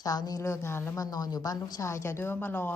เช้านี้เลิกงานแล้วมานอนอยู่บ้านลูกชายจะด้วยว่ามารอ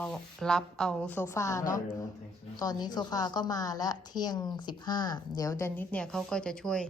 รับเอาโซฟาเนาะ Här är någonting som jag ตอนนี้โซฟาก็มาแล้วเที่ยงสิบห้าเดี๋ยวเดนนิสเนี่ยเขาก็จะช่วย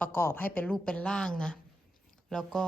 ประกอบให้เป็นรูปเป็นร่างนะ แล้วก็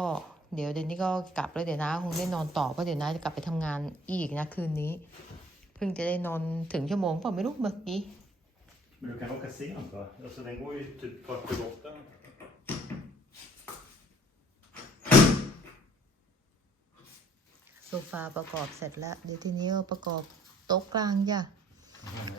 เดี๋ยวเดนนิสก็กลับแล้วเดี๋ยวน้าคงได้นอนต่อเพราะเดี๋ยวน้าจะกลับไปทำงานอีกนะคืนนี้ เพิ่งจะได้นอนถึงชั่วโมงเปล่าไม่รู้เมื่อกี้ Men du kan åka sent va? Alltså den går ju typ kvart över åtta. โซ ฟาประกอบเสร็จแล้ว เดี๋ยวทีนี้ก็ประกอบโต๊ะกลางจ้ะ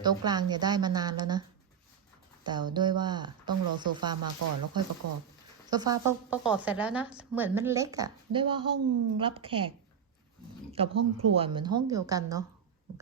โต๊ะกลางเนี่ยได้มานานแล้วนะ แต่ด้วยว่าต้องรอโซฟามาก่อนแล้วค่อยประกอบ โซฟาประประกอบเสร็จแล้วนะ เหมือนมันเล็กอะด้วยว่าห้องรับแขก กับห้องครัวเหมือนห้องเดียวกันเนาะ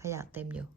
ขยะเต็มอยู่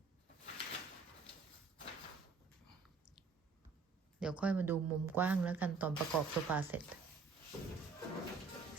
เดี๋ยวค่อยมาดูมุมกว้างแล้วกันตอนประกอบโซฟาเสร็จ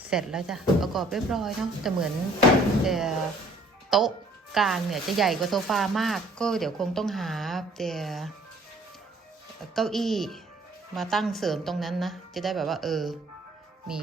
เสร็จแล้วจ้ะประกอบเรียบร้อยเนาะแต่เหมือนเอ่อโต๊ะกลางเนี่ยจะใหญ่กว่าโซฟามาก ก็เดี๋ยวคงต้องหาเดี๋ยวเก้าอี้มาตั้งเสริมตรงนั้นนะ จะได้แบบว่า เออ มี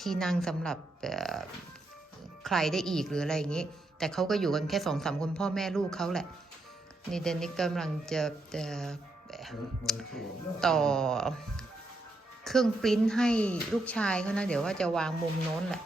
ที่นั่งสำหรับเอ่อใครได้อีกหรืออะไรอย่างนี้ แต่เขาก็อยู่กันแค่สองสามคนพ่อแม่ลูกเขาแหละ นี่เดนนิกกำลังจะจะต่อ เครื่องปริ้นให้ลูกชายเขานะ เดี๋ยวว่าจะวางมุมโน้นแหละ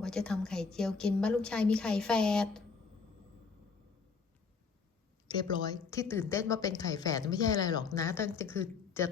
ว่าจะทำไข่เจียวกินบ้านลูกชายมีไข่แฝดเรียบร้อย ที่ตื่นเต้นว่าเป็นไข่แฝดไม่ใช่อะไรหรอกนะตั้งจะคือจะ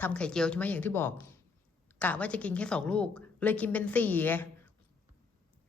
ทำไข่เจียวใช่ไหมอย่างที่บอกกะว่าจะกินแค่สองลูก เลยกินเป็นสี่ไง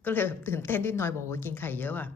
ก็เลยแบบตื่นเต้นนิดหน่อยบอกว่ากินไข่เยอะอะ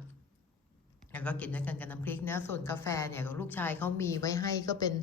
แล้วก็กินด้วยกันกับน้ำพริกนะส่วนกาแฟเนี่ยลูกชายเขามีไว้ให้ก็เป็น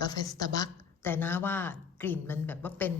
กาแฟสตาร์บัคแต่นะว่ากลิ่นมันแบบว่าเป็น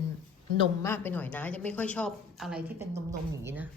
นมมากไปหน่อยนะ จะไม่ค่อยชอบอะไรที่เป็นนมนมอย่างนี้นะ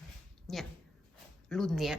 เนี่ย รุ่นเนี้ย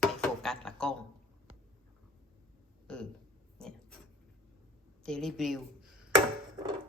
ไม่โฟกัสละกล้องเออเนี่ยเดลี่บริว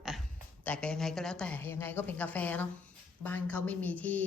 อะแต่ก็ยังไงก็แล้วแต่ยังไงก็เป็นกาแฟเนาะบ้านเขาไม่มีที่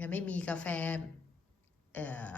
ยังไม่มีกาแฟเอ่อ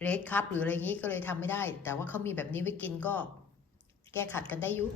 เรดคัพหรืออะไรอย่างนี้ก็เลยทำไม่ได้ แต่ว่าเขามีแบบนี้ไว้กินก็แก้ขัดกันได้อยุ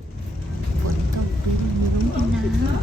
ฝนตกด้วยมีน้องกินน้ำ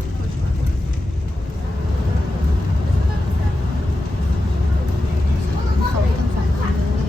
เขาทั้งสองคนเลย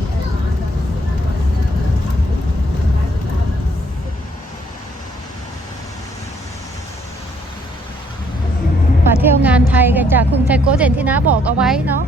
มาเที่ยว งานไทยกันจากกรุงไทยโกเดนที่น้าบอกเอาไว้เนาะ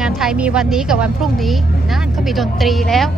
งานไทยมีวันนี้กับวันพรุ่งนี้นะเขามีดนตรีแล้ว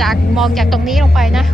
จากมองจากตรงนี้ลงไปนะ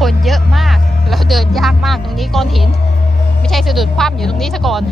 คนเยอะมากแล้วเดินยากมากตรงนี้ก้อนหิน ไม่ใช่สะดุดคว่ำอยู่ตรงนี้ซะก่อน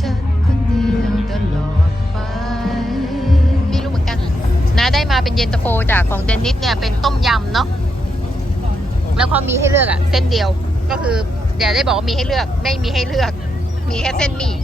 ฉันคนเดียวตลอดไปไม่รู้เหมือนกันนะได้มาเป็นเย็นตาโฟจากของเดนนิสเนี่ยเป็นต้มยำเนาะแล้วเขามีให้เลือกอะเส้นเดียวก็คือ เดี๋ยวได้บอกว่ามีให้เลือกไม่มีให้เลือก มีแค่เส้นหมี่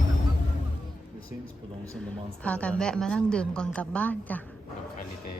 Det syns på dem som de พากัน anställer. แวะมานั่งดื่มก่อนกลับบ้านจ้ะ De kan lite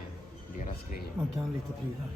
deras grejer. Man kan lite prylar.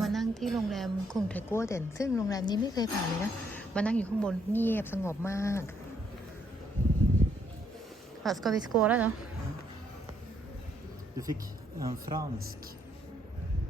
มานั่งที่โรงแรมคงไทกัวเด่นซึ่งโรงแรมนี้ไม่เคยผ่านเลยนะมานั่งอยู่ข้างบนเงียบสงบมากเราสกอวิสกัวแล้วเนาะ Du fick en fransk.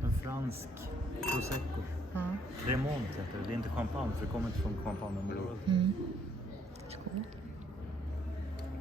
En fransk prosecco. อ๋อ Remont heter det. Det är inte champagne för det kommer inte från champagneområdet. อืม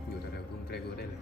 อยู่แต่เดี๋ยวกรุงเทพได้เลย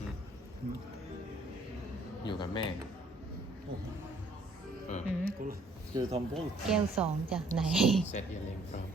อืม Mm. อยู่กับแม่ Åh, เอออืม kolla. Ska du ta en Bolt? แก้วสองจ้ะไหน Sätt er längst fram.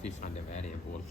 Fy fan, det där är hål.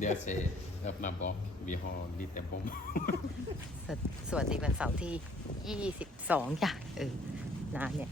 Det säger öppna bak. Vi har lite bomb. สวสวัสดีวันเสาร์ที่ 22 จ้ะเออนาเนี่ย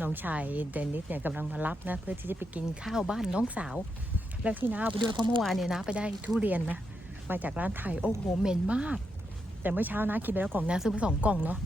น้องชายเดนนิสเนี่ยกำลังมารับนะ เพื่อที่จะไปกินข้าวบ้านน้องสาว แล้วที่น้าเอาไปด้วยเพราะเมื่อวานเนี่ยน้าไปได้ทุเรียนนะมาจากร้านไทยโอ้โหเหม็นมาก แต่เมื่อเช้าน้ากินไปแล้วกล่องน้าซื้อมาสองกล่องเนาะ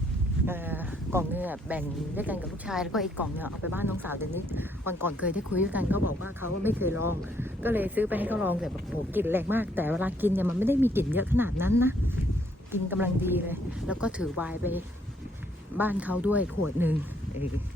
กล่องเนึงอแบ่งด้วยกันกับลูกชายแล้วก็อีกกล่องเนี่ยเอาไปบ้านน้องสาวเดนนิสวันก่อนเคยได้คุยด้วยกันเขาบอกว่าเขาไม่เคยลอง ก็เลยซื้อไปให้เขาลองแต่แบบโหกลิ่นแรงมาก แต่เวลากินเนี่ยมันไม่ได้มีกลิ่นเยอะขนาดนั้นนะกินกำลังดีเลย แล้วก็ถือวน์ไปบ้านเขาด้วยขวดหนึ่งเออ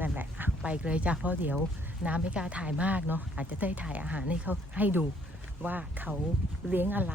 นั่นแหละไปเลยจ้ะเพราะเดี๋ยวน้ำไม่กล้าถ่ายมากเนาะอาจจะได้ถ่ายอาหารให้เขาให้ดูว่าเขาเลี้ยงอะไร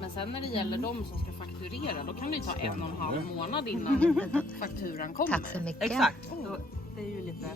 Men sen när det gäller de som ska fakturera, då kan det ju ta en och en halv månad innan fakturan kommer. Tack så mycket. Exakt. Det är ju lite...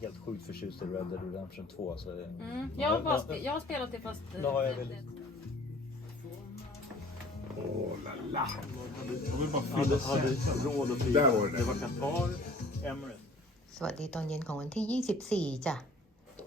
Helt sjukt förtjust i Red Dead Redemption 2. Så det... Mm. Jag, har bara spe- jag har spelat det fast... eh, Då har jag väldigt... Hade, hade råd att flyga. Det var Qatar, Emirates. สวัสดีตอนเย็นของวันที่ 24 จ้ะ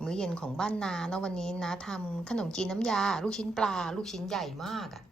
มื้อเย็นของบ้านนาเนาะวันนี้นาทำขนมจีนน้ำยา ลูกชิ้นปลา ลูกชิ้นใหญ่มากอะ่ะ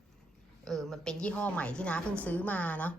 เออ มันเป็นยี่ห้อใหม่ที่น้าเพิ่งซื้อมาเนาะ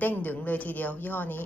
เด้งดึงเลยทีเดียวยี่ห้อนี้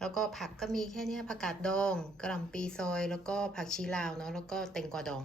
แล้วก็ผักก็มีแค่เนี้ยผักกาดดองกระหล่ำปีซอย แล้วก็ผักชีลาวเนาะแล้วก็เต็งกวาดอง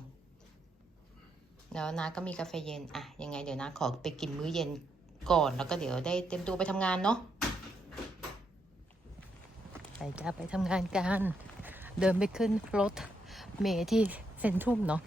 แล้วน้าก็มีกาแฟเย็นอะยังไงเดี๋ยวน้าขอไปกินมื้อเย็นก่อนแล้วก็เดี๋ยวได้เตรียมตัวไปทำงานเนาะไปจะไปทำงานกันเดินไปขึ้นรถเมล์ที่เซ็นทรัลเนาะ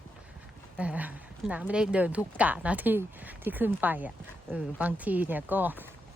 น้าไม่ได้เดินทุกกะนะที่ที่ขึ้นไปอะ่ะเออบางทีเนี่ยก็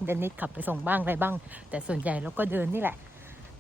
เดนนิสขับไปส่งบ้างอะไรบ้าง แต่ส่วนใหญ่เราก็เดินนี่แหละ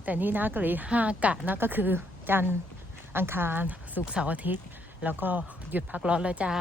แต่นี่นะก็เลยห้ากะนะก็คือจันทร์อังคารศุกร์เสาร์อาทิตย์ แล้วก็หยุดพักร้อนแล้วจ้า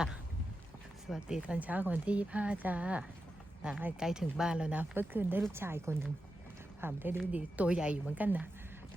สวัสดีตอนเช้าของวันที่ยี่ห้าจ้าอ่าใกล้ถึงบ้านแล้วนะเมื่อคืนได้ลูกชายคนหนึ่งผ่านได้ดีตัวใหญ่อยู่เหมือนกันนะ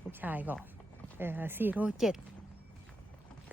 ลูกชายก็เออสี่โลเจ็ด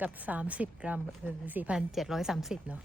กับสามสิบกรัมเออสี่พันเจ็ดร้อยสามสิบเนาะ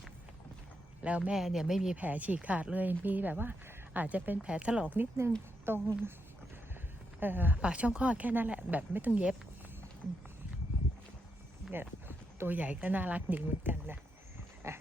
แล้วแม่เนี่ยไม่มีแผลฉีกขาดเลยมีแบบว่า อาจจะเป็นแผลถลอกนิดนึงตรงเอ่อปากช่องคลอดแค่นั้นแหละ แบบไม่ต้องเย็บเนี่ยตัวใหญ่ก็น่ารักดีเหมือนกันนะอะ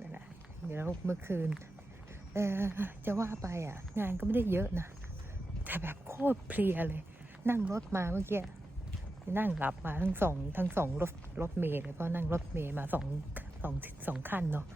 นั่นแหละเดี๋ยวเมื่อคืนเออจะว่าไปอะ งานก็ไม่ได้เยอะนะ แต่แบบโคตรเพลียเลย นั่งรถมาเมื่อกี้ นั่งหลับมาทั้งสองทั้งสองรถรถเมล์เลยพราะนั่งรถเมล์มาสองสองสองคันเนาะ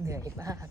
เหนื่อยมาก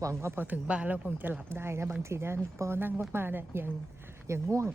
หวังว่าพอถึงบ้านแล้วคงจะหลับได้นะบางทีนะพอนั่งรถมาเนี่ยยังยังง่วง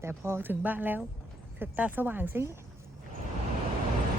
แต่พอถึงบ้านแล้วตาสว่างสิ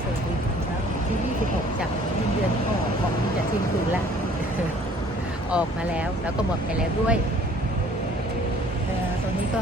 สวัสดีตอนเช้าที่ 26 จากเงินเดือนออกบอกจะทิ้งคืนละออกมาแล้วแล้วก็หมดไปแล้วด้วยเอ่ตอนนี้ก็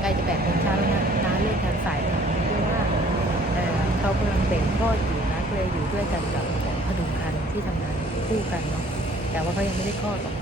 ใกล้จะแปดโมงเช้าแล้วนะน้าเลิกงานสายหน่อยด้วยว่าเอ่อเขากำลังเบ่งคลออยู่นะก็เลยอยู่ด้วยกันกับของพดุงคันที่ทำงานคู่กันเนาะแต่ว่าเขายังไม่ได้คลอดหรอก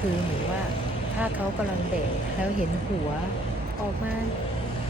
คือเหมือนว่าถ้าเขากำลังเบ่งแล้วเห็นหัวออกมา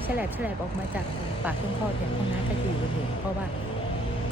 แฉลบแฉลบออกมาจากปากช่องคลอดเนี่ยพวกน้าก็จะอยู่กันอยู่เพราะว่า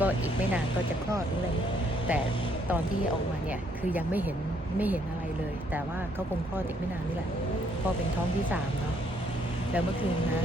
ก็อีกไม่นานก็จะคลอดเลยแต่ตอนที่ออกมาเนี่ยคือยังไม่เห็นไม่เห็นอะไรเลย แต่ว่าเขาคงคลอดอีกไม่นานนี่แหละพอเป็นท้องที่สามเนาะ แล้วเมื่อคืนนะ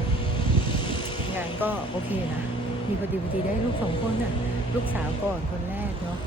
งานก็โอเคนะ มีพอดีพอดีได้ลูกสองคนน่ะ ลูกสาวก่อนคนแรกเนาะ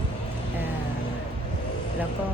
แล้วก็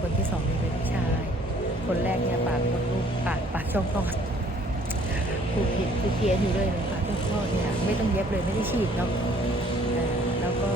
คนที่สองเนี่เป็นลูกชาย คนแรกเนี่ยปากมดลูกปากปากช่องคลอดผูกผิดผูกเพี้ยนอยู่เลยปากช่องคลอดเนี่ยไม่ต้องเย็บเลยไม่ได้ฉีดเนาะแล้วก็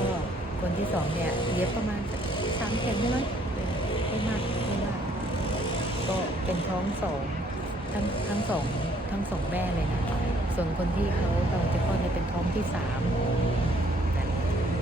คนที่สองเนี่ยเย็บประมาณสักสามเข็มได้ไหมไม่มากไม่มากก็เป็นท้องสองทั้งทั้งสอง ทั้งสองแม่เลยนะ ส่วนคนที่เขากำลังจะคลอดเนี่ยเป็นท้องที่สามนะ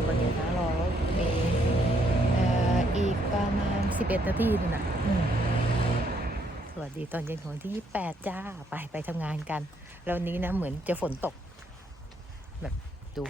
วันเดียวนะรอรถเมล์เอ่ออีกประมาณสิบเอ็ดนาทีนึงนะสวัสดีตอนเย็นของที่แปดจ้า ไปไปทำงานกัน แล้ววันนี้นะ เหมือนจะฝนตก แบบดู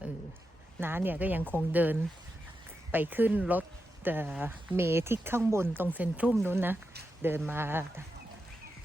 เออน้าเนี่ยก็ยังคงเดินไปขึ้นรถเมล์ที่ข้างบนตรงเซ็นทรัลนู้นนะ เดินมา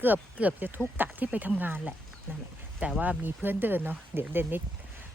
กือบเกือบจะทุกกะที่ไปทำงานแหละนั่นแหละแต่ว่ามีเพื่อนเดินเนาะเดี๋ยวเดนนิส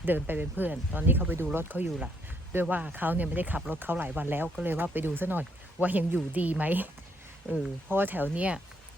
เดินไปเป็นเพื่อน ตอนนี้เขาไปดูรถเขาอยู่ล่ะ ด้วยว่าเขาเนี่ยไม่ได้ขับรถเขาหลายวันแล้วก็เลยว่าไปดูซะหน่อย ว่ายังอยู่ดีไหมเออเพราะว่าแถวเนี้ย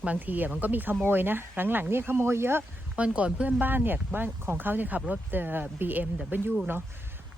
บางทีอะมันก็มีขโมยนะหลังๆเนี่ยขโมยเยอะวันก่อนเพื่อนบ้านเนี่ยบ้านของเขาเนี่ยขับรถเอ่อ BMW เนาะ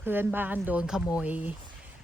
เพื่อนบ้านโดนขโมย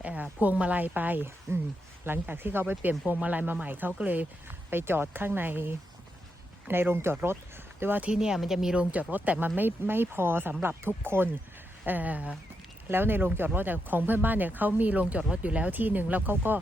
เอ่อพวงมาลัยไป อืมหลังจากที่เขาไปเปลี่ยนพวงมาลัยมาใหม่เขาก็เลยไปจอดข้างใน ในโรงจอดรถด้วยว่าที่เนี่ยมันจะมีโรงจอดรถแต่มันไม่ไม่พอสำหรับทุกคนแล้วในโรงจอดรถของเพื่อนบ้านเนี่ยเขามีโรงจอดรถอยู่แล้วที่หนึ่งแล้วเขาก็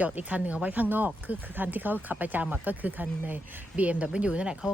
จอดอีกคันหนึ่งเอาไว้ข้างนอก คือคันที่เขาขับประจำก็คือคันใน BMW นั่นแหละเขา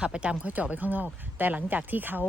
ขับประจำเขาจอดไว้ข้างนอก แต่หลังจากที่เขา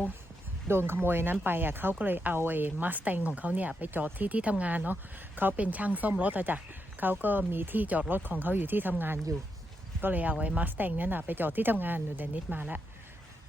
โดนขโมยนั้นไปอะเขาก็เลยเอาไอ้มัสแตงของเขาเนี่ยไปจอดที่ที่ทำงานเนาะเขาเป็นช่างซ่อมรถอะจ้ะเขาก็มีที่จอดรถของเขาอยู่ที่ทำงานอยู่ ก็เลยเอาไอ้มัสแตงนั่นน่ะไปจอดที่ทำงานอยู่เดนนิสมาแล้ว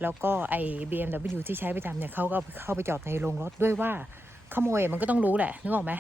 แล้วก็ไอ้ BMW ที่ใช้ประจำเนี่ยเขาก็เข้าไปจอดในโรงรถด้วยว่าขโมยมันก็ต้องรู้แหละนึกออกไหม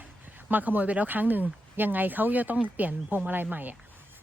มาขโมยไปแล้วครั้งหนึ่งยังไงเขาจะต้องเปลี่ยนพวงมาลัยใหม่อะ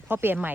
พอเปลี่ยนใหม่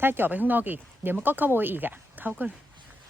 ถ้าจอดไปข้างนอกอีก เดี๋ยวมันก็ขโมยอีกอะเขาก็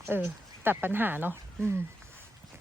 เออตัดปัญหาเนาะอืม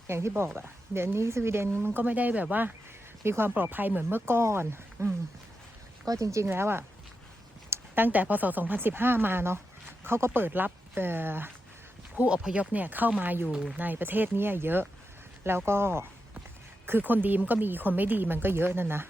อย่างที่บอกอะ เดี๋ยวนี้สวีเดนมันก็ไม่ได้แบบว่า มีความปลอดภัยเหมือนเมื่อก่อน อืม ก็จริง ๆ แล้วอะ ตั้งแต่พศ 2015 มาเนาะเขาก็เปิดรับผู้อพยพเนี่ยเข้ามาอยู่ในประเทศนี้เยอะ แล้วก็คือคนดีมันก็มีคนไม่ดีมันก็เยอะนั่นนะ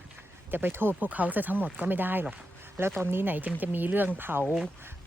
จะไปโทษพวกเขาจะทั้งหมดก็ไม่ได้หรอก แล้วตอนนี้ไหนจึงจะมีเรื่องเผา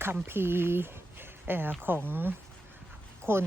คัมภีร์ของคน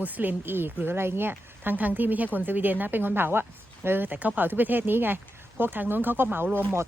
มุสลิมอีกหรืออะไรเงี้ยทั้งๆทที่ไม่ใช่คนสวีเดนนะเป็นคนเผาอะเออแต่เขาเผาที่ประเทศนี้ไง พวกทางนู้นเขาก็เหมารวมหมด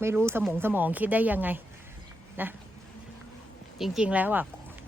ไม่รู้สมองสมองคิดได้ยังไง นะจริง ๆ แล้วอะ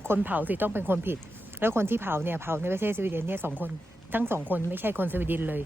คนเผาสิต้องเป็นคนผิด แล้วคนที่เผาเนี่ยเผาในประเทศสวีเดนเนี่ยสองคน ทั้งสองคนไม่ใช่คนสวีเดนเลย